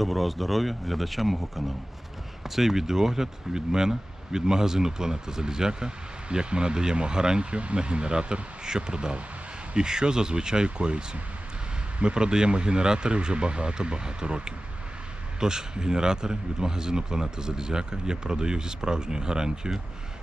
Доброго здоров'я глядачам мого каналу. Цей відеогляд від мене, від магазину Планета Залізяка, як ми надаємо гарантію на генератор, що продали. І що зазвичай коїться. Ми продаємо генератори вже багато-багато років. Тож генератори від магазину Планета Залізяка я продаю зі справжньою гарантією.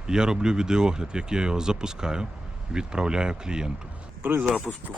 Я роблю відеогляд, як я його запускаю, відправляю клієнту. При запуску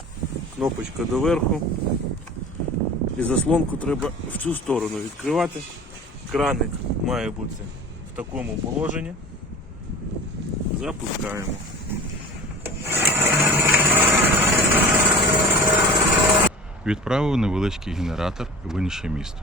кнопочка доверху. І заслонку треба в цю сторону відкривати. Краник має бути в такому положенні. Запускаємо. Відправив невеличкий генератор в інше місто.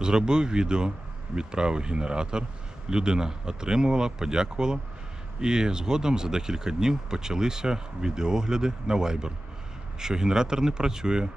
Зробив відео, відправив генератор. Людина отримувала, подякувала. І згодом за декілька днів почалися відеогляди на Viber, що генератор не працює,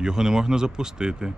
його не можна запустити.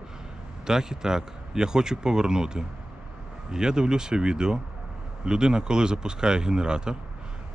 Так і так, я хочу повернути. Я дивлюся відео. Людина, коли запускає генератор,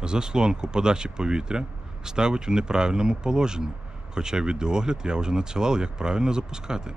заслонку подачі повітря ставить в неправильному положенні. Хоча відеогляд я вже надсилав, як правильно запускати.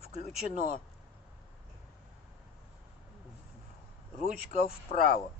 Включено. Ручка вправо.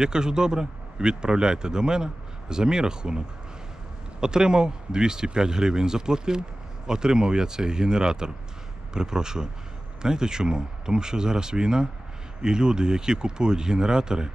Я кажу, добре, відправляйте до мене за мій рахунок. Отримав 205 гривень заплатив. Отримав я цей генератор. Перепрошую. Знаєте чому? Тому що зараз війна, і люди, які купують генератори,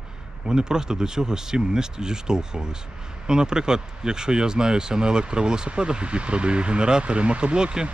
вони просто до цього з цим не зіштовхувались. Ну, наприклад, якщо я знаюся на електровелосипедах, які продають генератори, мотоблоки,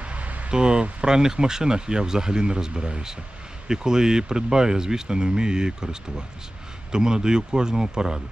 то в пральних машинах я взагалі не розбираюся. І коли я її придбаю, я, звісно, не вмію її користуватися. Тому надаю кожному пораду.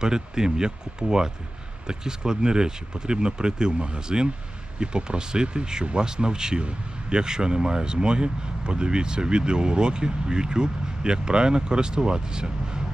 Перед тим, як купувати такі складні речі, потрібно прийти в магазин і попросити, щоб вас навчили. Якщо немає змоги, подивіться відеоуроки в YouTube, як правильно користуватися.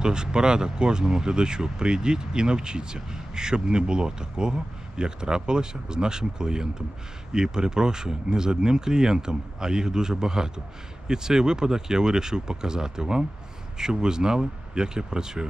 Тож порада кожному глядачу прийдіть і навчіться, щоб не було такого, як трапилося з нашим клієнтом. І перепрошую, не з одним клієнтом, а їх дуже багато. І цей випадок я вирішив показати вам, щоб ви знали, як я працюю.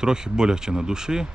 Трохи боляче на душі.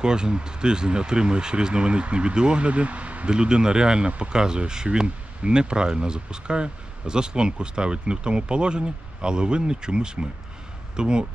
Кожен тиждень отримуєш різноманітні відеогляди, де людина реально показує, що він неправильно запускає, заслонку ставить не в тому положенні, але винні чомусь ми. Тому,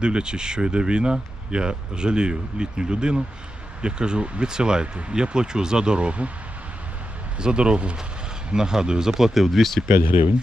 дивлячись, що йде війна, я жалію літню людину. Я кажу, відсилайте, я плачу за дорогу. За дорогу, нагадую, заплатив 205 гривень.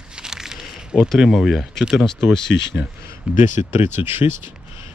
Отримав я 14 січня 10.36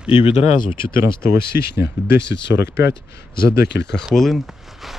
і відразу 14 січня в 10.45 за декілька хвилин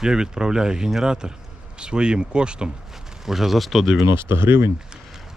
я відправляю генератор своїм коштом вже за 190 гривень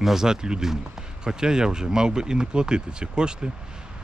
назад людині. Хоча я вже мав би і не платити ці кошти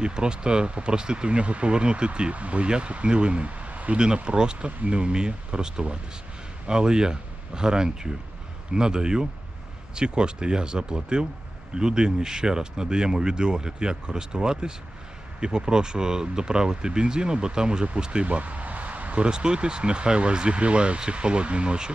і просто попросити в нього повернути ті, бо я тут не винен. Людина просто не вміє користуватись. Але я гарантію надаю. Ці кошти я заплатив. Людині ще раз надаємо відеогляд, як користуватись. І попрошу доправити бензину, бо там уже пустий бак. Користуйтесь, нехай вас зігріває в ці холодні ночі.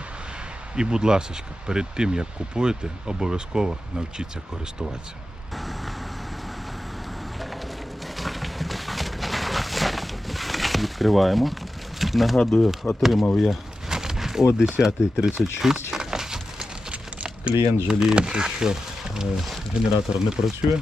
І, будь ласка, перед тим як купуєте, обов'язково навчіться користуватися. Відкриваємо. Нагадую, отримав я о 10.36. Клієнт жаліється, що е, генератор не працює,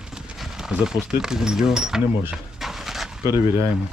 запустити він його не може. Перевіряємо.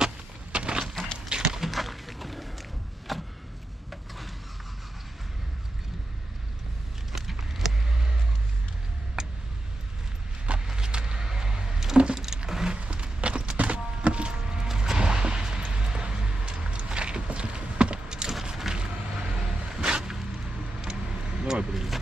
Давай подивимось.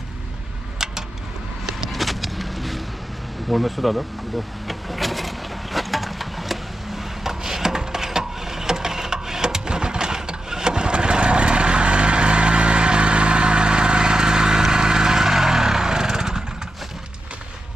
Можна сюди, так? Да?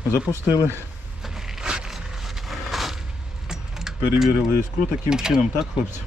Запустили. Перевірили іскру таким чином, так, хлопці?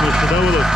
Холодно, да, Володь?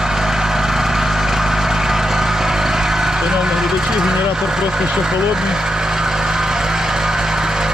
Шановні глядачі, генератор просто ще холодний.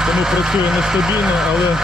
Тому працює нестабільно, але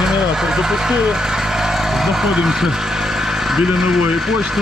генератор запустили. Знаходимося біля нової почти.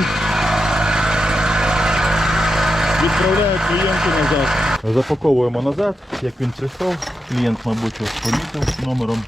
Відправляю клієнту назад. Запаковуємо назад, як він прийшов. Клієнт, мабуть, помітив номером.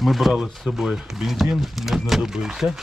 Ми брали з собою бензин, не знадобився.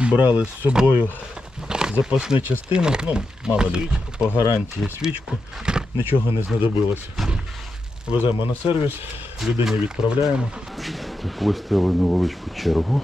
Брали з собою запасні частини, ну, мало ли, по гарантії свічку, нічого не знадобилося. Веземо на сервіс, людині відправляємо. Так, виставили невеличку чергу.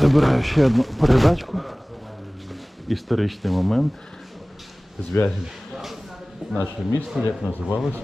Забираю ще одну передачку. Історичний момент. Звягіль. Наше місто, як називалось,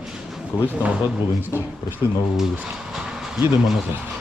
колись Новоград Волинський. Пройшли нові вивіски. Їдемо назад.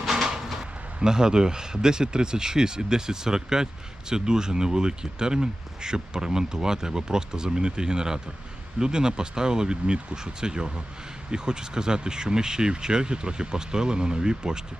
Нагадую, 10.36 і 10.45 це дуже невеликий термін, щоб поремонтувати або просто замінити генератор. Людина поставила відмітку, що це його. І хочу сказати, що ми ще і в чергі трохи постояли на новій пошті.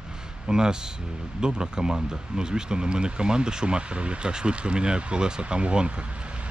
У нас е, добра команда. Ну, звісно, ми не команда шумахерів, яка швидко міняє колеса там в гонках.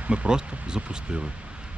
Ми просто запустили.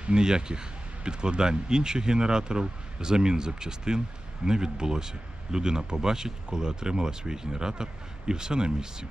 Ніяких підкладань інших генераторів, замін запчастин не відбулося. Людина побачить, коли отримала свій генератор, і все на місці.